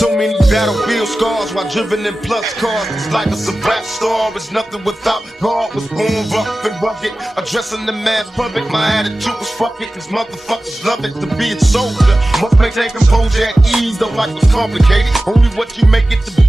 So many battlefield scars while driven in plus cars. It's like a rap star, it's nothing without God. Was born rough and rugged, addressing the mass public. My attitude was fuck it, these motherfuckers love it to be a soldier. Must maintain composure at ease, though life was complicated. Only what you make it to be.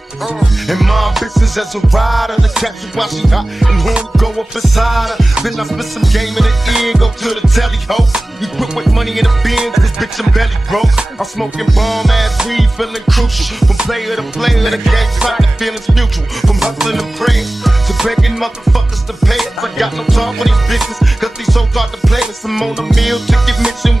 Uh, and my business as a rider, the catch you while she hot and horny go up beside her. Then I spit some game in the end, go to the telly ho. You quit with money in the bin, this bitch I'm belly broke. I'm smoking bomb ass weed, feeling crucial. From player to player, the game side, the feelings mutual. From hustling and praying to begging motherfuckers to pay us. I got no time for these bitches, cause these hoes start to play us. I'm on a meal, ticket mission,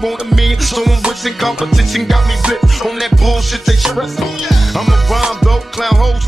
want a meal. So I'm wishing competition got me blitzed on that bullshit they stress. I'm a rhyme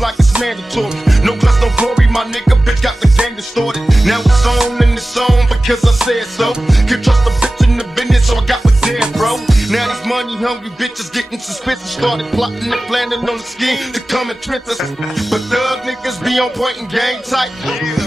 like it's mandatory. No class, no glory, my nigga bitch got the game distorted. Now it's on and it's on because I said so. Can't trust a bitch in the business, so I got with damn bro. Now these money hungry bitches getting suspicious. Started plotting and planning on the scheme to come and trick us. But thug niggas be on point and gang tight.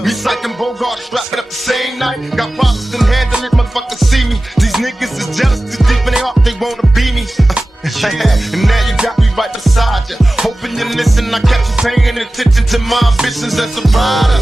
Me psyching Bogart, strapping up the same night. Got problems in handling, motherfuckers see me. These niggas is jealous, too deep in their heart, they wanna me. and now you got me right beside you. Hoping you listen, I catch you paying attention to my ambitions as a rider.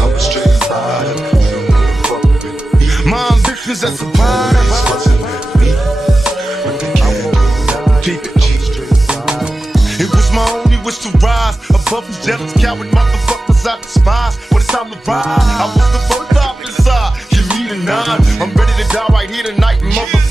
I'm a straight rider. You don't wanna fuck with me. My ambitions as a rider. It's fussing with me, but they can't do nothing. Keep it. It was my only wish to rise above these jealous coward motherfuckers I despise. When it's time to ride, I was the first off inside. Give me the nine. I'm ready to die right here tonight, motherfuck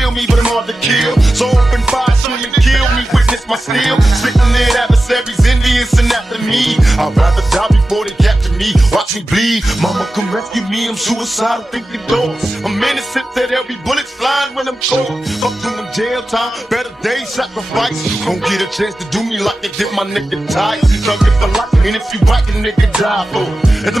me, but I'm hard to kill. So open fire, swim and kill me. Witness my steel, spitting it adversaries, Indians and after me. I'd rather die before they capture me. Watch me bleed. Mama, come rescue me. I'm suicidal, think thinking doors. I'm innocent, that there'll be bullets flying when I'm caught. Fuck doing jail time, better days sacrifice. Don't get a chance to do me like they did my nigga Ty. Truckin' for life, and if you right, a nigga die for it. And the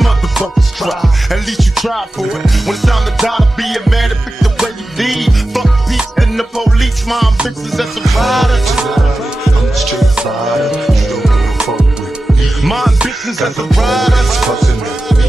motherfuckers try, at least you try for it. When it's time to die, the my bitches as a rider. I'm a straight rider. You don't wanna fuck with me. My bitches as a rider. with me,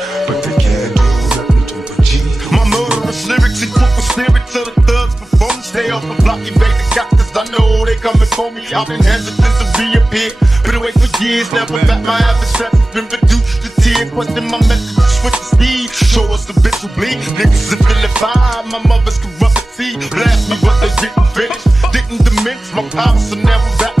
but they can't do nothing to a G. My murderous lyrics with spirit to the thugs perform. Stay off the block, evade the cops, cause I know they coming for me. I've been hesitant to reappear. Been away for years, never back my adversaries. Been reduced to tears, question my message, switch the speed. Show us the bitch who bleed. Niggas are feeling fine, my mother's corrupted tea. Blast me, but they didn't finish. Didn't diminish my power, so now I'm back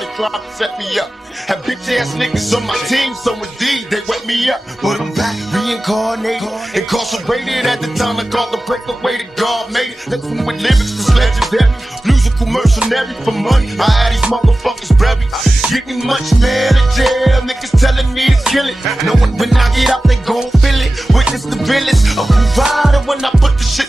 that's why to set me up. Have bitch ass niggas on my team, so indeed they wet me up. But I'm back, reincarnated, incarcerated at the time I contemplate the way that God made it. That's when with lyrics that's legendary. Musical mercenary for money. I had these motherfuckers buried. Getting much man in jail. Niggas telling me to kill it. Knowing when I get out, they gon' feel it. Witness the realest a rider when I put the shit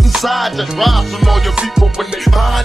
inside you. Rise from all your people when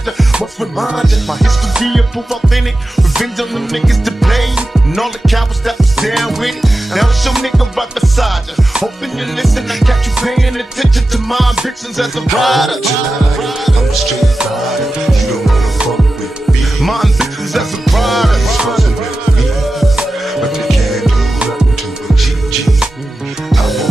they find you. Must remind you, my history is proof authentic. Revenge on them niggas to play. And all the cowards that was down with it. Now it's your nigga right beside you. Hoping you listen, I got you paying attention to my ambitions as a rider. I'm a straight rider. You don't wanna fuck with me. My ambitions as a rider. fussing with me,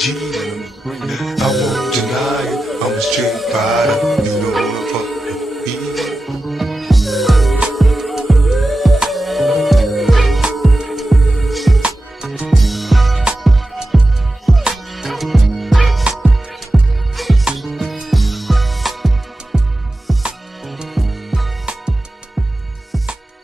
G and I'm free. I won't deny it. I'm a straight fighter. You don't wanna fuck with me.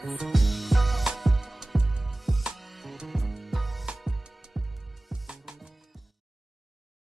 Thank